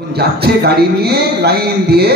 যাচ্ছে গাড়ি নিয়ে লাইন দিয়ে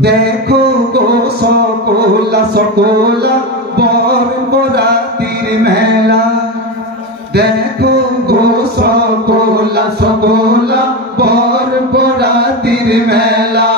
দেখো গো সকলা সকলা বর বরাতির মেলা। দেখো গো সকলা সকলা বর বরাতির মেলা।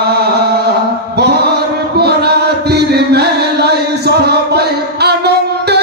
বর বরাতির মেলায় সবাই আনন্দে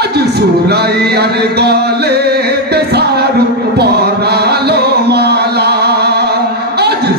আজ সুরাই গলে বেসারু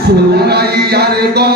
আজ সুরাইয়ার গলে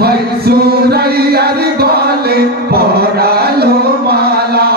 ভাই সুরাইয়ার গলে পরালো মালা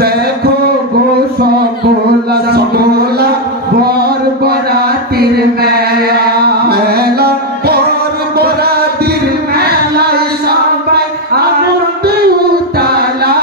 দেখো গো সকলা সকলা বর বরাতির মেলা মেলা বর বরাতির মেলায় সবাই আনন্দ উতালা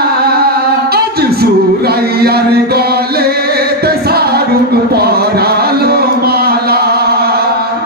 আজ সুরাইয়ার গলে শাহরুখ পরালো মালা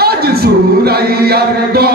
আজ সুরাইয়ার গলে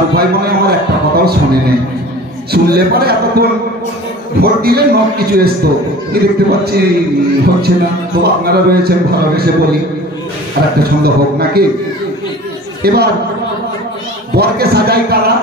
শাহরুখ ভাই মনে আমার একটা কথাও শোনে নেই। শুনলে পরে এতক্ষণ ভোট দিলে নখ কিছু এসতো। কি দেখতে পাচ্ছি, হচ্ছে না। তো আপনারা রয়েছেন ভালোবেসে বলি। আর একটা ছন্দ হোক নাকি? এবার বরকে সাজাই তারা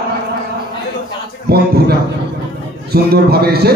বন্ধুরা সুন্দরভাবে এসে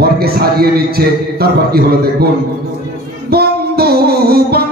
বরকে সাজিয়ে নিচ্ছে। তারপর কি হলো দেখুন? বন্ধু বান্ধব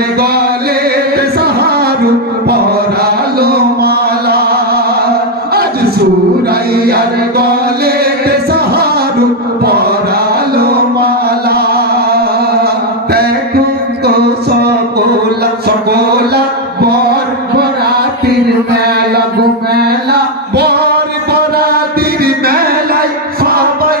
সকলা বর বরাতির মেলা ঘুমেলা বর বরাতির মেলায় সবাই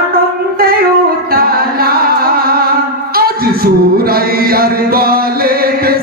আনন্দে উতালা। আজ সুরাইয়ার গলে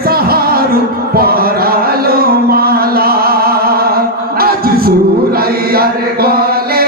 সাহারু পরালো মালা। আজ সুরাইয়ার গলে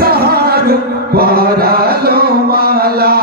সাহারু পরালো মালা।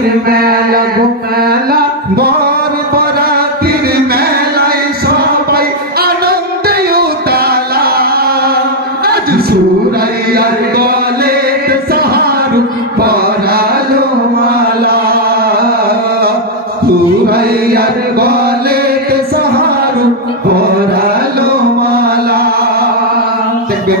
দেখবেন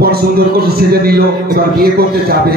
বড় সুন্দর করে সেজে নিল, এবার বিয়ে করতে যাবে।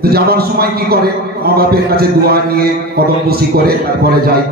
তো যাওয়ার সময় কি করে? মা বাপের কাছে দোয়া নিয়ে কদম বসি করে তারপরে যায়।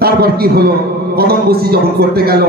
তারপর কি হলো? কদম বসি যখন করতে গেল,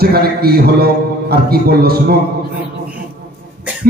সেখানে কি হলো? আর কি বলল শুনুন।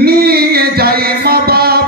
নিয়ে যায় মা বাপের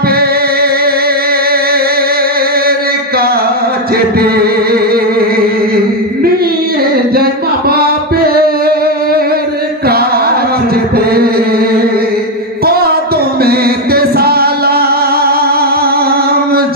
কদমেতে সালাম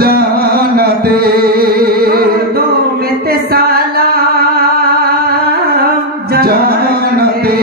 জানাতে কদমেতে সালাম জানাতে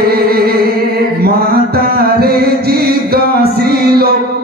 মাতারে জিজ্ঞাসিল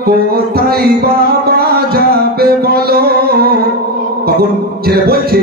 কোথায় বাবা যাবে বলো তখন ছেলে বলছে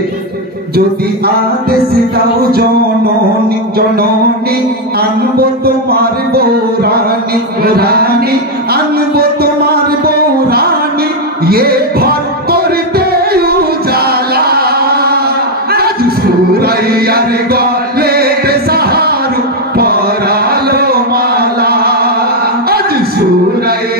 যদি আদেশ দাও জননী জননী আনবো তোমার বৌরানী রানী আনবো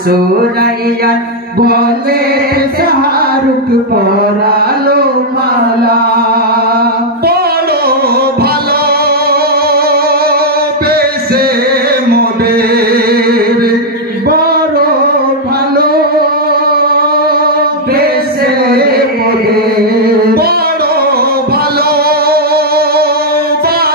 আজ বলে সাহারুক পরালো মালা। বড়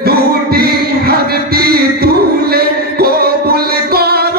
তুলে দুটি হাতটি তুলে কবুল কর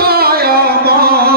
দয়াময়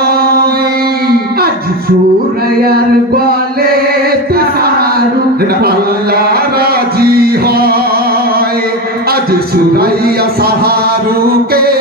আজ সুরাইয়ার গলে তে সাহারুক আল্লাহ রাজি হয় আজ সুরাইয়া সাহারুকের উপর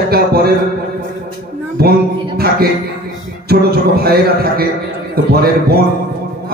একটা পরের বোন থাকে, ছোট ছোট ভাইয়েরা থাকে, তো পরের বোন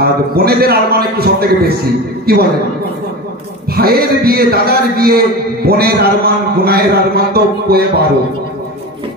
আর বোনেদের আরমান একটু সব থেকে বেশি? কি বলেন ভাইয়ের বিয়ে, দাদার বিয়ে, বোনের আরমান গুনায়ের আরমান তো বয়ে বারো।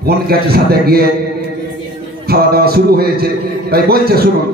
বোন গেছে সাথে গিয়ে খাওয়া দাওয়া শুরু হয়েছে। তাই বলছে, শুনুন।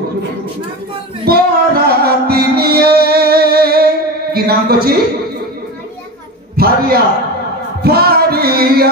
কি নাম করছি ফারিয়া। ফারিয়া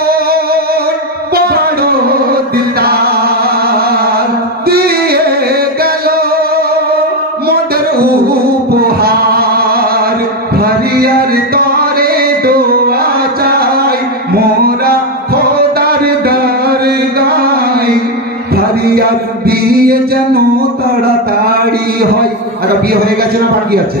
আচ্ছা বিয়ে হয়ে গেছে না বাকি আছে?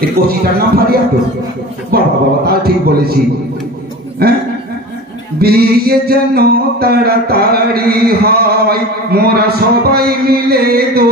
এই কচিটার নাম ফারিয়া তো বাবা বাবা তা ঠিক বলেছি। হ্যাঁ? বিয়ে যেন তাড়াতাড়ি হয়, মোরা সবাই মিলে দোয়া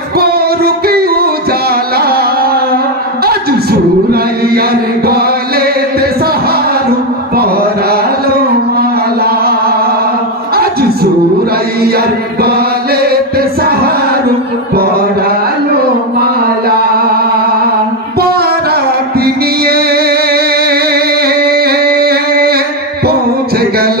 গেল।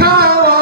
খাওয়া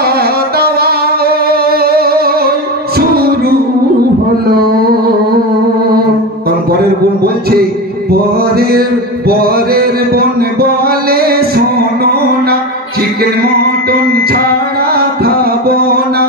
শুরু হলো। বোন বলছে পরের বোন বলে না, চিকেন মটন ছাড়া না।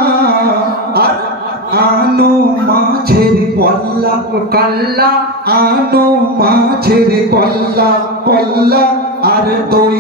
আর আনো মাছের পল্লা, কাল্লা, আনো মাছের আর দই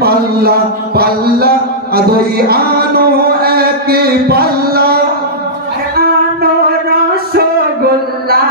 পাল্লা পাল্লা আর দই আনো এক পাল্লা। আনো রসগোল্লা।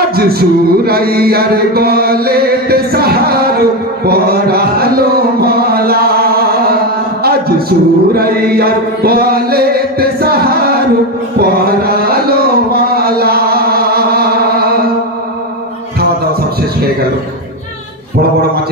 আজ সুরাইয়ার গলেতে সাহারু পড়ালো মালা। আজ সুরাইয়ার গলেতে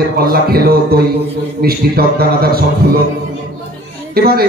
মাছের পাল্লা খেলো, দই, মিষ্টি টক, দানাদার সব হলো এবারে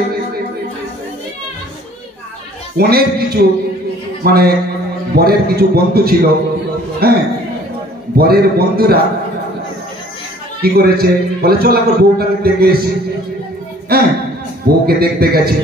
অনেক কিছু মানে বরের কিছু বন্ধু ছিল হ্যাঁ? বরের বন্ধুরা কি করেছে? বলে, চল একবার বউটাকে দেখে এসি। হ্যাঁ? বউকে দেখতে গেছে।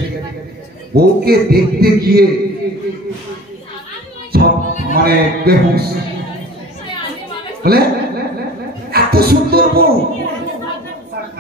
বউকে দেখতে গিয়ে সব মানে বেহুশ। বলে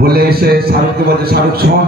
বলে এসে শাহরুখকে বলছে শাহরুখ শোন।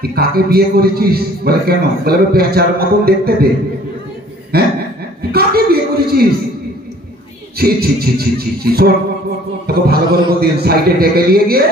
তুই কাকে বিয়ে করেছিস? বলে কেন? বলে পেঁচার মতন দেখতে দে। হ্যাঁ? কাকে বিয়ে করেছিস? ছি ছি ছি ছি ছি ছি শোন। তোকে ভালো করে বলতে সাইডে ডেকে নিয়ে গিয়ে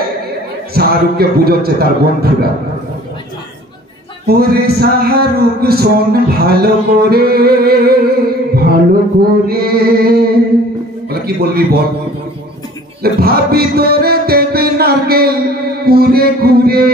শাহরুখকে বুঝোচ্ছে তার বন্ধুরা। ওরে শাহরুখ শোন ভালো করে ভালো করে। বলে কি বলবি বল বলে, ভাবি তোরে দেবে নারকেল কুরে কুরে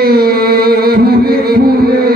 কুরে কুরে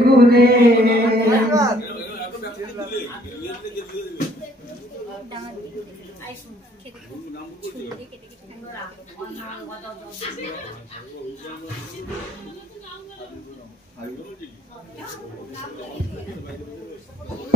ঘুরে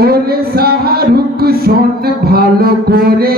ওরে শাহরুখ শোন ভালো করে।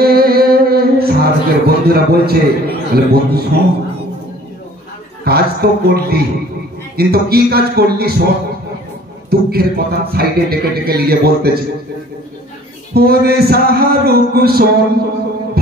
শাহরুখের বন্ধুরা বলছে বন্ধু শোন কাজ তো করলি কিন্তু কি কাজ করলি শোন? দুঃখের কথা সাইডে ডেকে ডেকে নিয়ে বলতেছে ওরে শাহরুখ শোন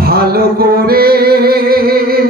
ভালো করে।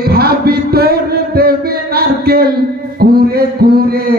ভাবি তোর দেবে নারকেল কুরে কুরে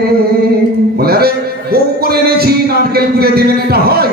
এনেছি নারকেল কুড়ে দেবেন, এটা হয়।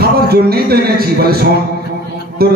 খাবার জন্যই তো এনেছি। বলে, শোন, তোর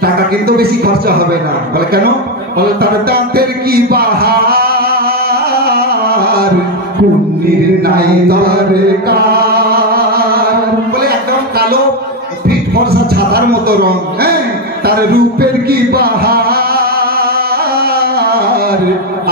টাকা কিন্তু বেশি খরচা হবে না। বলে, কেন? বলে, তার দাঁতের কি বাহার কুন্নির নাই দরকার। বলে, একদম কালো, ফিট ফর্সা ছাতার মতো রং হ্যাঁ? তার রূপের কি বাহার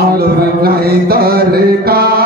আলোর নাই দরকার।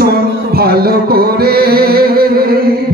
শোন ভালো করে।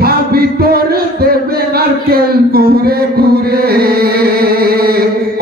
ভাবি তোর দেবে নারকেল ঘুরে ঘুরে।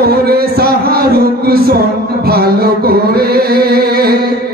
ওরে শাহরুখ শোন ভালো করে।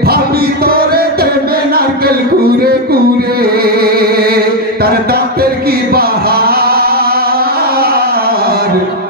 ভাবি তোরে দেবে নারকেল ঘুরে ঘুরে। তার দাঁতের কি বাহার?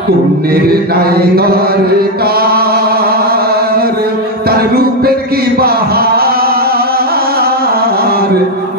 পুণ্যের নাই দরকার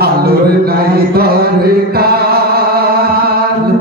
আলোর নাই দরকার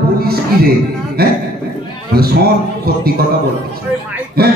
পুলিশ কি রে হ্যাঁ শোন সত্যি কথা বলতেছি হ্যাঁ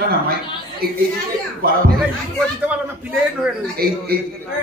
না না মাইক এই এই এই বাড়াও না। এই এই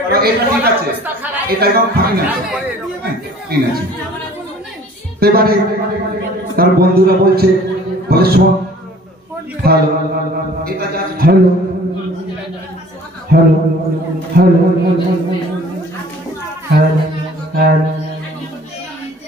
এটা ঠিক আছে এটা একদম ফাইন আছে হ্যাঁ, ফাইন আছে তো এবারে তার বন্ধুরা বলছে বলে শোন ভালো এটা যা আছে, হ্যালো হ্যালো হ্যালো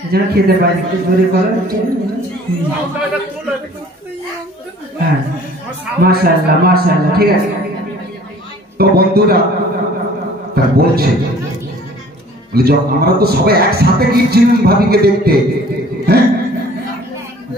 যেন খেতে মাশাআল্লাহ ঠিক আছে তো আমরা তো সবাই একসাথে গিয়েছিলাম ভাবিকে দেখতে হ্যাঁ?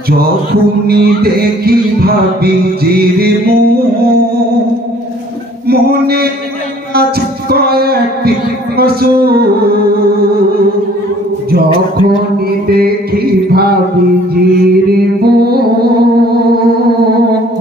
যখনই দেখি ভাবি জির মনে আছে যখনই দেখি ভাবি জিরে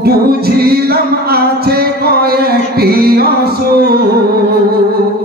বুঝিলাম আছে কয়েকটি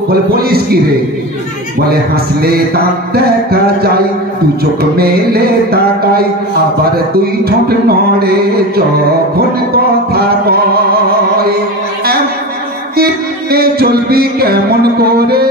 বলে, বলিস কি রে? বলে, হাসলে দাঁত দেখা যায়, দু চোখ মেলে তাকাই, আবার দুই ঠোঁট নড়ে যখন কথা কয়। চলবি কেমন করে?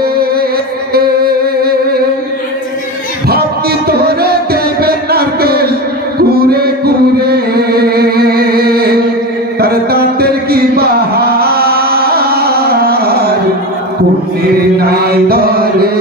নাই দরে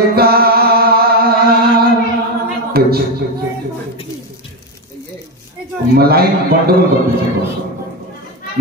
লাইন গন্ডগোল করতেছে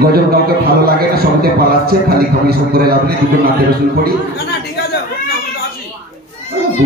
গজল কাউকে ভালো লাগে না সঙ্গে পালাচ্ছে খালি খামি করে লাভ নেই দুটো নাটে রসুন করি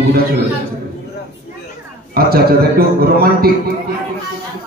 যাচ্ছে আচ্ছা আচ্ছা একটু রোমান্টিক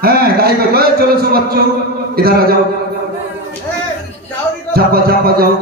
হ্যাঁ গাইবে এই চলো সব বাচ্চো ইধার যাও চাপা চাপা যাও